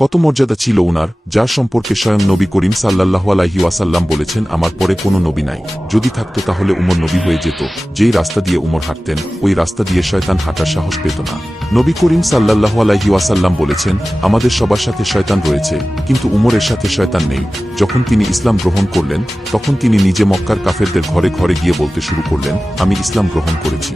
কত মর্যাদা ছিল উনার, যার সম্পর্কে স্বয়ং নবী করিম সাল্লাহ আলাহি ওয়াসাল্লাম বলেছেন, আমার পরে কোনো নবী নাই। যদি থাকতো তাহলে উমর নবী হয়ে যেত। যেই রাস্তা দিয়ে উমর হাঁটতেন, ওই রাস্তা দিয়ে শয়তান হাঁটার সাহস পেত না। নবী করিম সাল্লাহ আলাহি ওয়াসাল্লাম বলেছেন, আমাদের সবার সাথে শয়তান রয়েছে, কিন্তু উমরের সাথে শয়তান নেই। যখন তিনি ইসলাম গ্রহণ করলেন, তখন তিনি নিজে মক্কার কাফেরদের ঘরে ঘরে গিয়ে বলতে শুরু করলেন, আমি ইসলাম গ্রহণ করেছি।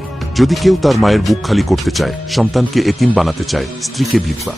যদি কেউ তার মায়ের বুক খালি করতে চায়, সন্তানকে এতিম বানাতে চায়, স্ত্রীকে বিধবা।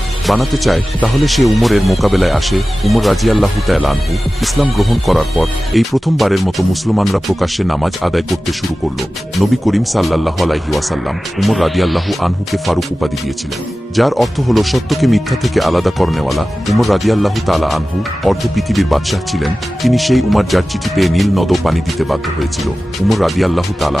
বানাতে চায়, তাহলে সে উমরের মোকাবেলায় আসে। উমর রাজিয়াল্লাহু আনহু ইসলাম গ্রহণ করার পর এই প্রথমবারের মতো মুসলমানরা প্রকাশ্যে নামাজ আদায় করতে শুরু করল। নবী করিম সাল্লাহ আলাইহি ওয়াসাল্লাম উমর রাদিয়াল্লাহু আনহুকে ফারুক উপাধি দিয়েছিলেন। যার অর্থ হল সত্যকে মিথ্যা থেকে আলাদা করনেওয়ালা উমর রাদিয়াল্লাহু তালা আনহু অর্ধ পৃথিবীর বাদশাহ ছিলেন। তিনি সেই উমার যার চিঠি পেয়ে নীল নদ পানি দিতে বাধ্য হয়েছিল। উমর রাদিয়াল্লাহু তালা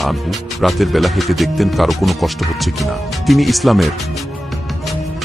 আনহু রাতের বেলা হেঁটে দেখতেন কারও কোনো কষ্ট হচ্ছে কিনা। তিনি ইসলামের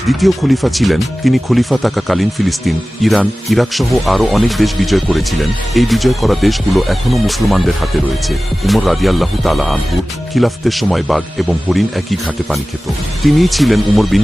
দ্বিতীয় খলিফা ছিলেন তিনি খলিফা থাকাকালীন ফিলিস্তিন, ইরান ইরাক সহ আরও অনেক দেশ বিজয় করেছিলেন। এই বিজয় করা দেশগুলো এখনও মুসলমানদের হাতে রয়েছে। উমর রাদিয়াল্লাহু তালা আনহুর খিলাফতের সময় বাঘ এবং হরিণ একই ঘাটে পানি খেত। তিনিই ছিলেন উমর বিন